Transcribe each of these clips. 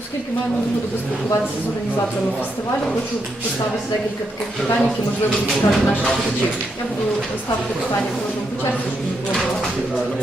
Оскільки маємо нагоду поспілкуватися з організаторами фестивалю, хочу поставити декілька таких питань, які можливо цікаві наших слухачів. Я буду ставити питання кожному початку, щоб не було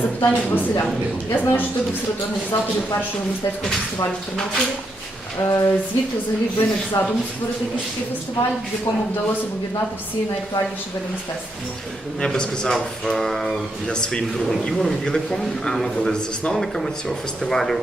запитання Василя. Я знаю, що ти був серед організаторів першого мистецького фестивалю в Тернополі. Е, Звідки взагалі виник задум створити якийсь фестиваль, в якому вдалося б об'єднати всі найактуальніші види мистецтва? Я би сказав, е, я своїм другом Ігорем Біликом. е, Ми були засновниками цього фестивалю.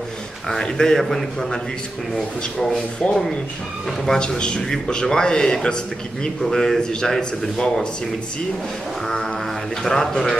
Ідея виникла на Львівському книжковому форумі. Ми побачили, що Львів оживає якраз в такі дні, коли з'їжджаються до Львова всі митці, літератори,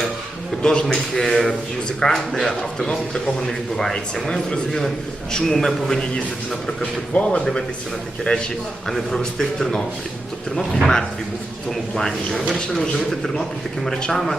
художники, музиканти. А такого не відбувається. Ми зрозуміли, чому ми повинні їздити, наприклад, до Львова, дивитися на такі речі, а не провести в Тернополі. Тобто Тернопіль мертвий був в тому плані. І Ми вирішили оживити Тернопіль такими речами.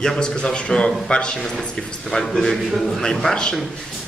Я би сказав, що перший мистецький фестиваль, коли був найпершим,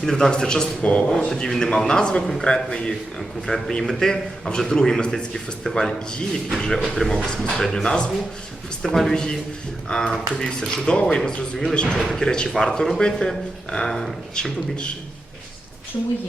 він вдався частково. Тоді він не мав назви конкретної, конкретної мети. А вже другий мистецький фестиваль «Ї», який вже отримав безпосередню назву фестивалю «Ї», а, провівся чудово, і ми зрозуміли, що такі речі варто робити е, чим побільше. Чому їх?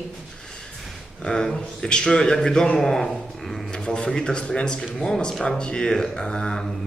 Е, Якщо, як відомо, в алфавітах слов'янських мов насправді е,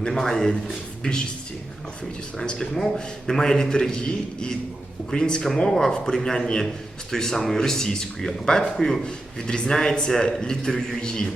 немає в більшості алфавітів слов'янських мов немає літери «ї», і українська мова в порівнянні з тою самою російською абеткою відрізняється літерою «ї».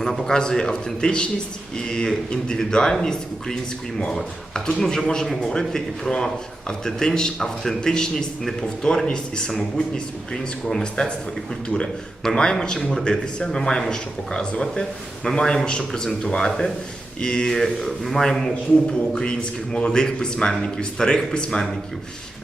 Вона показує автентичність і індивідуальність української мови. А тут ми вже можемо говорити і про автентич- автентичність, неповторність і самобутність українського мистецтва і культури. Ми маємо чим гордитися, ми маємо що показувати, ми маємо що презентувати. І е, ми маємо купу українських молодих письменників, старих письменників,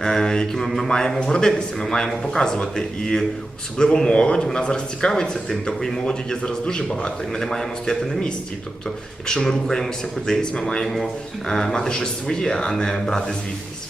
е, якими ми маємо гордитися, ми маємо показувати. І особливо молодь, вона зараз цікавиться тим. Такої молоді є зараз дуже багато, і ми не маємо стояти на місці. Тобто, якщо ми рухаємося кудись, ми маємо е, мати щось своє, а не брати звідкись.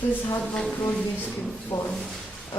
Ти згадував про Львівський форум.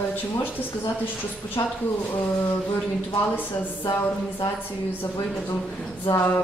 Е, Чи можете сказати, що спочатку е, ви орієнтувалися за організацією, за виглядом, за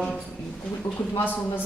куль- культмасовими е,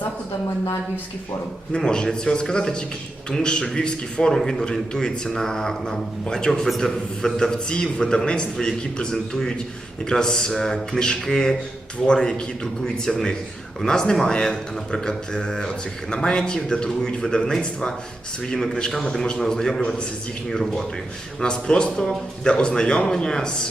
заходами на Львівський форум? Не можу я цього сказати тільки тому, що Львівський форум він орієнтується на, на багатьох вида- видавців, видавництва, які презентують якраз книжки, твори, які друкуються в них. В нас немає, наприклад, е, оцих наметів, де торгують видавництва своїми книжками, де можна ознайомлюватися з їхньою роботою. У нас просто йде ознайомлення з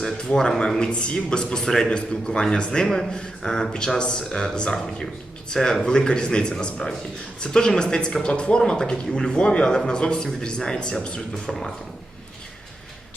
творами митців, безпосередньо спілкування з ними е, під час е, заходів. Це велика різниця насправді. Це теж мистецька платформа, так як і у Львові, але вона зовсім відрізняється абсолютно форматом.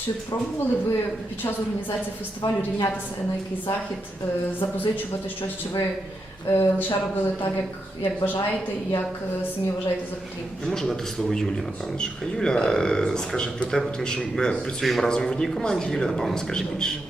Чи пробували ви під час організації фестивалю рівнятися на якийсь захід, е, запозичувати щось, чи ви е, лише робили так, як, як бажаєте і як е, самі вважаєте за потрібне? Я можу дати слово Юлі, напевно, що хай Юля скаже про те, тому що ми працюємо разом в одній команді. Юля, напевно, скаже більше.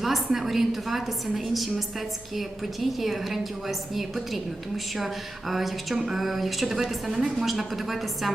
Власне, орієнтуватися на інші мистецькі події грандіозні потрібно, тому що е, якщо, е, якщо дивитися на них, можна подивитися,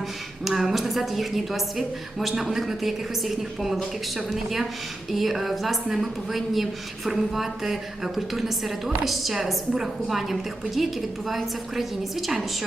е, можна взяти їхній досвід, можна уникнути якихось їхніх помилок, якщо вони є. І власне ми повинні формувати культурне середовище з урахуванням тих подій, які відбуваються в країні. Звичайно, що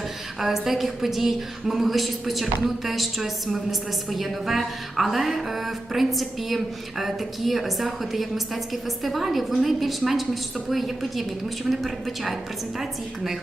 з деяких подій ми могли щось почерпнути, щось ми внесли своє нове, але в принципі такі заходи, як мистецькі фестивалі, вони більш-менш між собою є подібні, тому що вони передбачають презентації книг,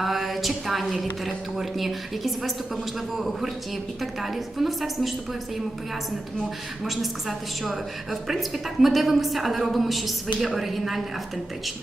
е, читання літературні, якісь виступи, можливо, гуртів і так далі. Воно все між собою взаємопов'язане, тому можна сказати, що е, в принципі так ми дивимося, але робимо щось своє оригінальне, автентичне.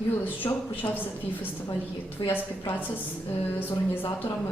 Юля, чого почався твій фестиваль? Твоя співпраця з, е, з організаторами?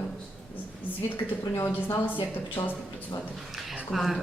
Звідки ти про нього дізналася, як ти почала співпрацювати?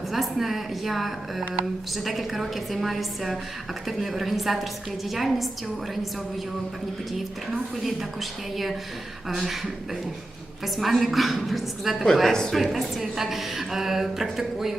Власне, я е, вже декілька років займаюся активною організаторською діяльністю, організовую певні події в Тернополі. Також я є е, письменником, можна сказати, поет, Поетесою. так е, практикую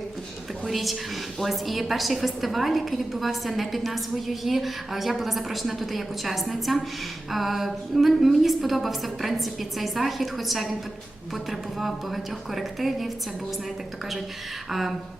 таку річ. Ось і перший фестиваль, який відбувався не під назвою «Ї», е, я була запрошена туди як учасниця. Е, Мені сподобався в принципі цей захід, хоча він пот- потребував багатьох корективів. Це був, знаєте, як то кажуть,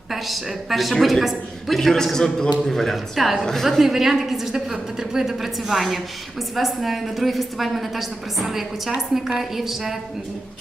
перш, перша будь-яка будь-яка сказав пілотний варіант. так, пілотний варіант, який завжди потребує допрацювання. Ось власне на другий фестиваль мене теж запросили як учасника, і вже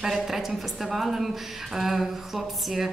перед третім фестивалем е, хлопці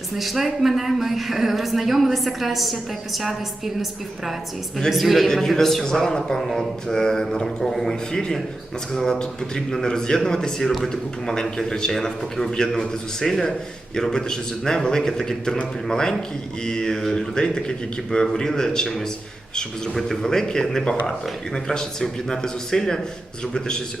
знайшли мене, ми е, роззнайомилися краще та й почали спільну співпрацю. І спільно Як Юля, як Юля сказала, напевно, от е, на ранковому ефірі, вона сказала, тут потрібно не роз'єднуватися і робити купу маленьких речей, а навпаки об'єднувати зусилля і робити щось одне велике, так як Тернопіль маленький, і людей, таких, які би горіли чимось, щоб зробити велике, небагато. І найкраще це об'єднати зусилля, зробити щось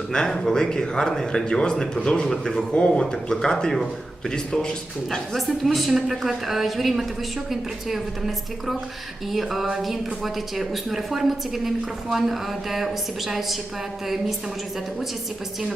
одне, велике, гарне, грандіозне, продовжувати виховувати, плекати його. Тоді з того щось вийде. Так, власне, тому що, наприклад, е, Юрій Мативищук він працює в видавництві крок і е, він проводить усну реформу цивільний мікрофон, е, де усі бажаючі поети міста можуть взяти участь і постійно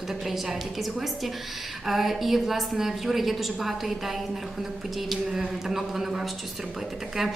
туди приїжджають якісь гості. І власне в Юри є дуже багато ідей на рахунок подій. Він давно планував щось робити. Таке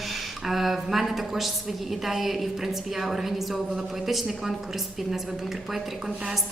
в мене також свої ідеї, і в принципі я організовувала поетичний конкурс під назвою Bunker Poetry Contest.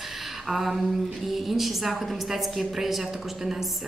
І інші заходи мистецькі приїжджав також до нас е,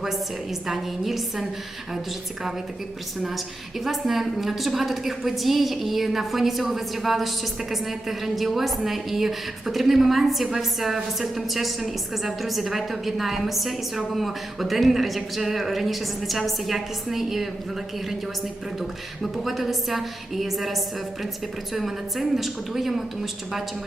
гость із Данії Нільсен, е, дуже цікавий такий персонаж. І власне дуже багато таких подій, і на фоні цього визрівало щось таке, знаєте, грандіозне. І в потрібний момент з'явився Василь Томчишин і сказав: друзі, давайте об'єднаємося і зробимо один, як вже раніше зазначалося, якісний і великий грандіозний продукт. Ми погодилися і зараз, е, в принципі, працюємо над цим, не шкодуємо, тому що бачимо,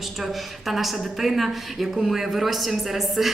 що та наша дитина, яку ми вирощуємо зараз, е,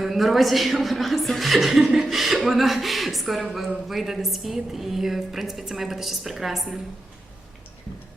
народжуємо разом, вона скоро вийде на світ, і в принципі це має бути щось прекрасне.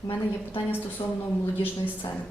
У мене є питання стосовно молодіжної сцени.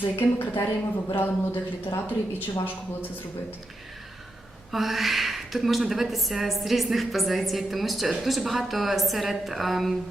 За якими критеріями вибирали молодих літераторів і чи важко було це зробити? Тут можна дивитися з різних позицій, тому що дуже багато серед ем,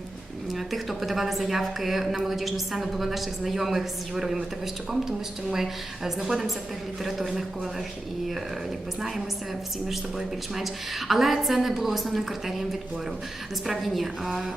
тих, хто подавали заявки на молодіжну сцену, було наших знайомих з Юрою Мативищуком, тому що ми е, знаходимося в тих літературних колах і е, якби знаємося всі між собою більш-менш. Але це не було основним критерієм відбору. Насправді ні. Е,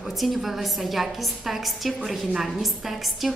Оцінювалася якість текстів, оригінальність текстів.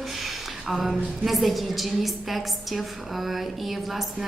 Незаїдженість текстів е, і власне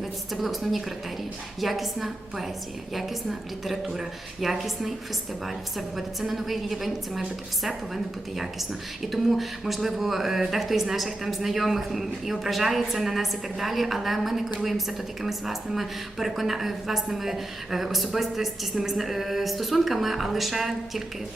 на це були основні критерії: якісна поезія, якісна література, якісний фестиваль. Все виводиться на новий рівень. Це має бути все повинно бути якісно. І тому, можливо, е, дехто із наших там знайомих і ображається на нас і так далі, але ми не керуємося тут якимись власними перекона... е, власними особистісними стосунками, а лише тільки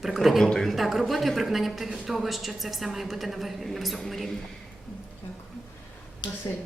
переконанням Роботою. так, роботою, переконанням того, що це все має бути на ви- високому рівні. Дякую. Василь,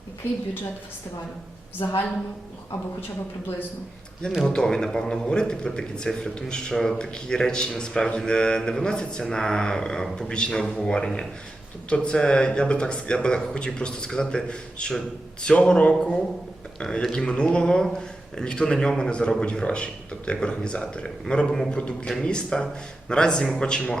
який бюджет фестивалю? В загальному або хоча б приблизно? Я не готовий, напевно, говорити про такі цифри, тому що такі речі насправді не, не виносяться на е, публічне обговорення. Тобто, це я би так с- я би хотів просто сказати, що цього року, е, як і минулого, ніхто на ньому не заробить гроші, тобто як організатори. Ми робимо продукт для міста. Наразі ми хочемо,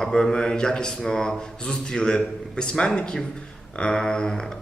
аби ми якісно зустріли письменників, е,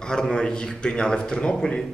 гарно їх прийняли в Тернополі.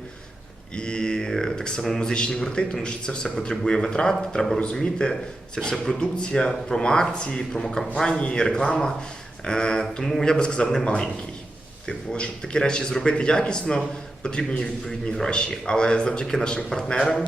І так само музичні гурти, тому що це все потребує витрат, треба розуміти. Це все продукція, промоакції, промокампанії, реклама. Е, тому я би сказав, не маленький. Типу, щоб такі речі зробити якісно, потрібні відповідні гроші. Але завдяки нашим партнерам,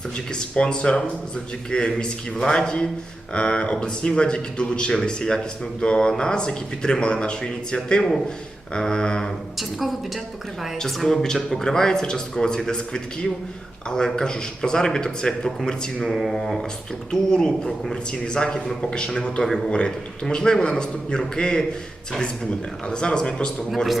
завдяки спонсорам, завдяки міській владі, е, обласній владі, які долучилися якісно до нас, які підтримали нашу ініціативу. е, Частково бюджет покривається. Частково бюджет покривається, частково це йде з квитків. Але кажу, що про заробіток це як про комерційну структуру, про комерційний захід. Ми поки що не готові говорити. Тобто, можливо, на наступні роки це десь буде. Але зараз ми просто говоримо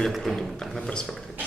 як продукт, так на перспективу.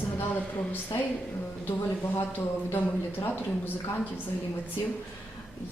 Згадали про гостей, е, доволі багато відомих літераторів, музикантів, взагалі митців.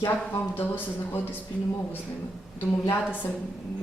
Як вам вдалося знаходити спільну мову з ними? Домовлятися?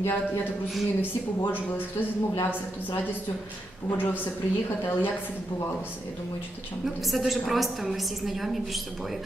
Я, я так розумію, не всі погоджувалися, хтось відмовлявся, хтось з радістю погоджувався приїхати, але як це відбувалося? Я думаю, читачам Ну, все дуже цікаво. просто, ми всі знайомі між собою.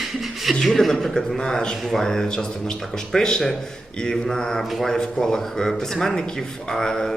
Юля, наприклад, вона ж буває часто вона ж також пише, і вона буває в колах е, письменників. А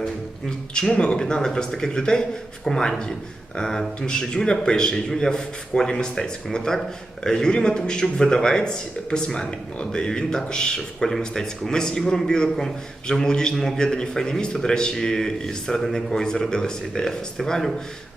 ну, чому ми об'єднали якраз таких людей в команді? Е, Тому що Юля пише, Юля в, колі мистецькому. Так Е, Юрій Матвущук, видавець, письменник молодий. Він також в колі мистецькому. Ми з Ігорем Біликом вже в молодіжному об'єднанні Файне місто, до речі, із середини якої зародилася ідея фестивалю.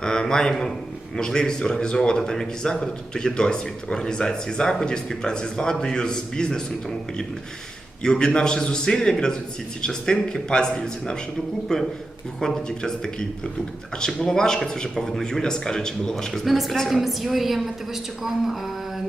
е, Маємо можливість організовувати там якісь заходи, тобто є досвід організації заходів, співпраці з владою, з бізнесом тому подібне. І об'єднавши зусилля, якраз ці, ці частинки, пазлів з'єднавши докупи, виходить якраз такий продукт. А чи було важко? Це вже певно Юля скаже, чи було важко з Ну ними насправді ми з Юрієм Мативощуком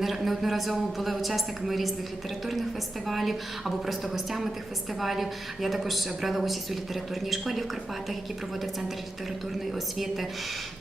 е, неодноразово були учасниками різних літературних фестивалів або просто гостями тих фестивалів. Я також брала участь у літературній школі в Карпатах, які проводив центр літературної освіти.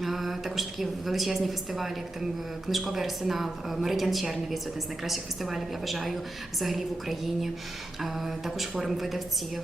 Е, Також такі величезні фестивалі, як там е, книжковий арсенал, е, Меридіан Черновіць, один з найкращих фестивалів, я вважаю, взагалі в Україні. Також форум видавців.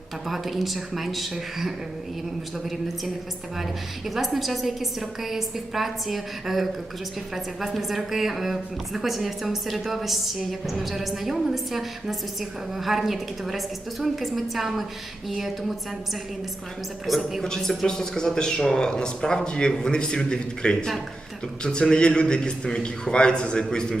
Та багато інших менших е, і можливо рівноцінних фестивалів. І власне вже за якісь роки співпраці, е, кажу співпраці, власне за роки е, знаходження в цьому середовищі, якось ми вже роззнайомилися. У нас усіх гарні такі товариські стосунки з митцями, і тому це взагалі не складно запросити Але. Хочеться просто сказати, що насправді вони всі люди відкриті. так. Тобто це не є люди, якісь там, які ховаються за якоюсь там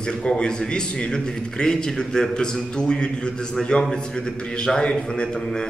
зірковою завісою. Люди відкриті, люди презентують, люди знайомляться, люди приїжджають, вони там не.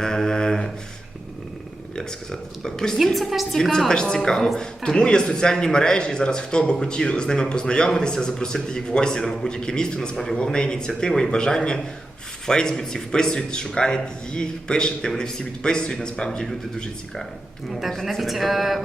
Е, як сказати, прості. Їм це теж Їм це теж цікаво. Так. Тому є соціальні мережі. Зараз хто би хотів з ними познайомитися, запросити їх в гості там, в будь-яке місто. Насправді головна ініціатива і бажання в Фейсбуці вписуєте, шукаєте їх, пишете, вони всі відписують. Насправді люди дуже цікаві. Тому Так, навіть е,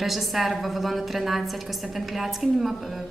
режисер Вавилону 13 Костянтин Кляцький він мав е,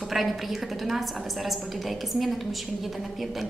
попередньо приїхати до нас, але зараз будуть деякі зміни, тому що він їде на південь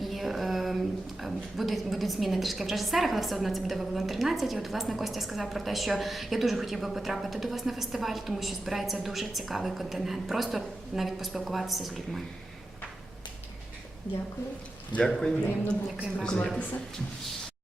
і е, будуть, будуть зміни трішки в режисерах, але все одно це буде Вавилон 13. І от власне Костя сказав про те, що я дуже хотів би потрапити до вас на фестиваль, тому що збирається дуже цікавий контингент. Просто навіть поспілкуватися з людьми. Дякую. Дякую. Приємно було спілкуватися.